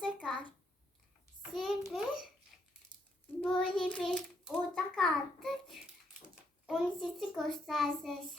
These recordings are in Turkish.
Sakar. Şimdi böyle bir oda kaldık. Onu size göstereceğiz.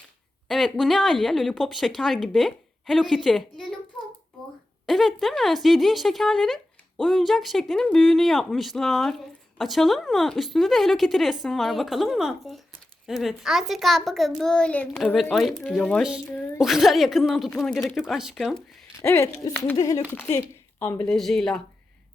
Evet bu ne Aliye? Lollipop şeker gibi. Hello Kitty. Lollipop bu. Evet değil mi? Yediğin şekerlerin oyuncak şeklinin büyüğünü yapmışlar. Evet. Açalım mı? Üstünde de Hello Kitty resim var. Bakalım mı? Evet. Evet. Artık al bakın böyle böyle. Evet ay böyle, yavaş. böyle. O kadar yakından tutmana gerek yok aşkım. Evet üstünde Hello Kitty ambalajıyla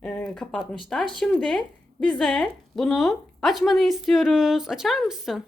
e, kapatmışlar. Şimdi bize bunu açmanı istiyoruz. Açar mısın?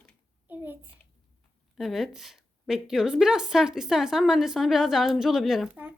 Evet. Evet. Bekliyoruz. Biraz sert istersen ben de sana biraz yardımcı olabilirim. Ben.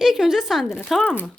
İlk önce sen dene tamam mı?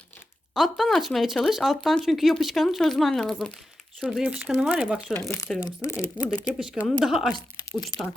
Alttan açmaya çalış. Alttan çünkü yapışkanı çözmen lazım. Şurada yapışkanı var ya bak şuradan gösteriyor musun? Evet buradaki yapışkanı daha aç, uçtan.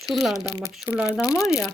Şuralardan bak şuralardan var ya.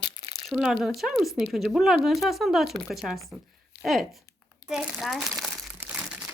Şuralardan açar mısın ilk önce? Buralardan açarsan daha çabuk açarsın. Evet. Tekrar.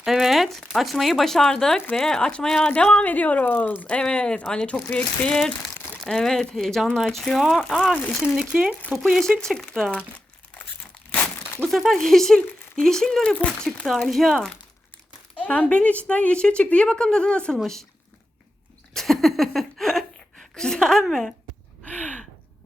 Evet açmayı başardık ve açmaya devam ediyoruz. Evet anne çok büyük bir evet heyecanla açıyor. Ah içindeki topu yeşil çıktı. Bu sefer yeşil yeşil lollipop çıktı Aliya. Pembenin içinden yeşil çıktı. Ye bakalım tadı nasılmış. Güzel mi?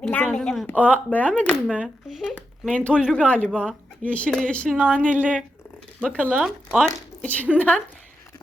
Güzel değil mi? Aa, beğenmedin mi? Mentollü galiba. Yeşil yeşil naneli. Bakalım. Ay içinden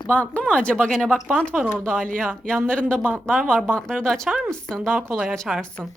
bantlı mı acaba? Gene bak bant var orada Aliya. Yanlarında bantlar var. Bantları da açar mısın? Daha kolay açarsın.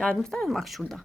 Yardım ister misin? Bak şurada.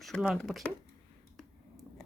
Şuralarda bakayım.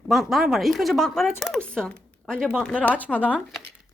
Bantlar var. İlk önce bantları açar mısın? Aliye bantları açmadan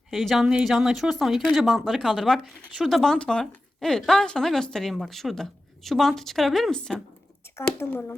heyecanlı heyecanlı açıyoruz ama ilk önce bantları kaldır. Bak şurada bant var. Evet ben sana göstereyim bak şurada. Şu bantı çıkarabilir misin? Çıkarttım onu.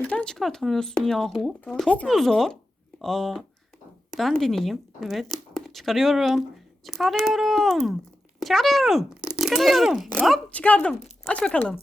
Neden çıkartamıyorsun yahu? Çok Çok mu zor? Aa, ben deneyeyim. Evet. Çıkarıyorum. Çıkarıyorum. Çıkarıyorum. Çıkarıyorum. Hop çıkardım. Aç bakalım.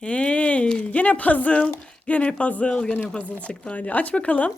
Hey, gene puzzle. Gene puzzle. Gene puzzle çıktı hadi. Aç bakalım.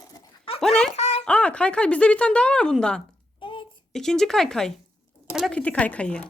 Bu ne? Aa kaykay. Bizde bir tane daha var bundan. Evet. İkinci kaykay. Hello Kitty kaykayı.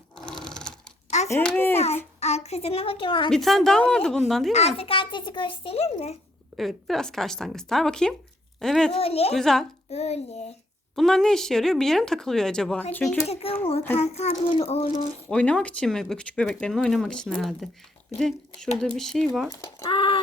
Aa, çok Evet. güzel. Arkasına bakayım. Bir tane daha vardı bundan değil mi? Artık artık göstereyim mi? Evet biraz karşıdan göster bakayım. Evet Böyle. güzel. Böyle. Bunlar ne işe yarıyor? Bir yere mi takılıyor acaba? Hadi Çünkü. Kalkan böyle olur. oynamak için mi? Bu küçük bebeklerin oynamak için herhalde. Bir de şurada bir şey var.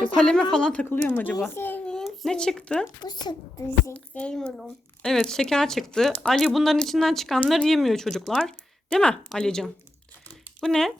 Aa, kaleme falan takılıyor mu acaba? Benim Ne şey- çıktı? Bu çıktı. Onu. Evet şeker çıktı. Ali bunların içinden çıkanları yemiyor çocuklar. Değil mi Ali'cim? Bu ne?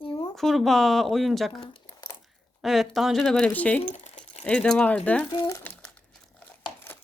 Ne? Kurbağa, oyuncak. Evet daha önce de böyle bir şey evde vardı. Kızı.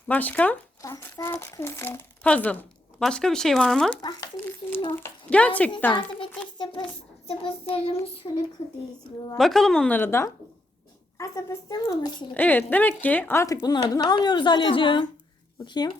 Başka? Başka kızı. Puzzle. Başka bir şey var mı? Başka bir şey yok. Gerçekten. Tek sıpıs, sıpıslarımız şöyle kuduyuz var. Bakalım onlara da. Aa, sıpıslarımız şöyle Evet demek ki artık bunlardan almıyoruz Ali'ciğim. Bakayım.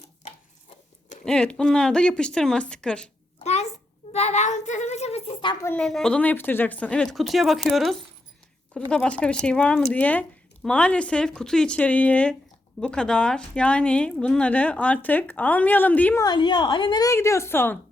Evet bunlar da yapıştırma sticker. Ben, ben, ben tutmuşum sistem bunları. Odana yapıştıracaksın. Evet kutuya bakıyoruz. Kutuda başka bir şey var mı diye. Maalesef kutu içeriği bu kadar. Yani bunları artık almayalım değil mi Aliye? Ali nereye gidiyorsun?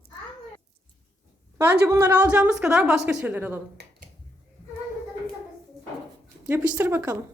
Bence bunları alacağımız kadar başka şeyler alalım. Yapıştır bakalım.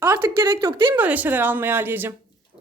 Artık gerek yok değil mi böyle şeyler almaya Aliyeciğim?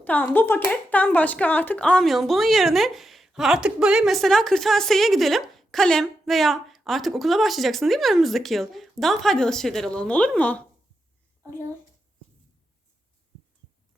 Tamam bu paketten başka artık almayalım. Bunun yerine artık böyle mesela kırtasiyeye gidelim. Kalem veya artık okula başlayacaksın değil mi önümüzdeki yıl? Daha faydalı şeyler alalım olur mu? Olur.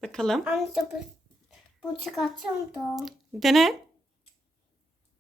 Bakalım. Anne sıpıs. Bu çıkartacağım da. Dene.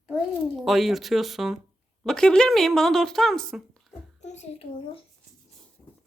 Böyle mi? Ay yırtıyorsun. Bakabilir miyim? Bana doğru tutar mısın? Nasıl doğru?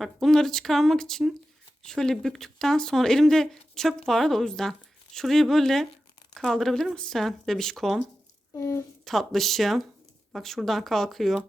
Bak bunları çıkarmak için şöyle büktükten sonra elimde çöp vardı o yüzden. Şurayı böyle kaldırabilir misin bebişkom? Hmm. Tatlışım. Bak şuradan kalkıyor.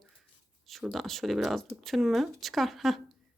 Şuradan şöyle biraz büktün mü? Çıkar. Heh.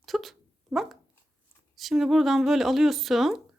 Tut. Bak. Şimdi buradan böyle alıyorsun.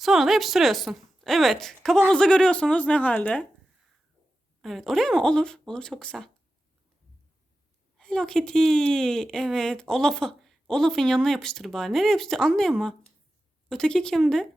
Sonra da yapıştırıyorsun. Evet. Kafamızda görüyorsunuz ne halde. Evet. Oraya mı? Olur. Olur. Çok güzel. Hello Kitty. Evet. Olaf'ı. Olaf'ın yanına yapıştır bari. Nereye yapıştır? Anlayama. Öteki kimdi?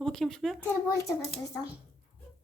Bak bakayım şuraya. Telefon çıkartırsam.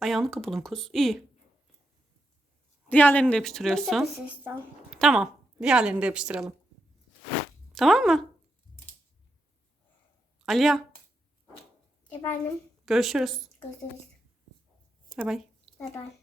Ayağını kapalım kız. İyi. Diğerlerini de yapıştırıyorsun. Tamam. Diğerlerini de yapıştıralım. Tamam mı? Aliya. Efendim. Görüşürüz. Görüşürüz. Bay bay. Bay bay.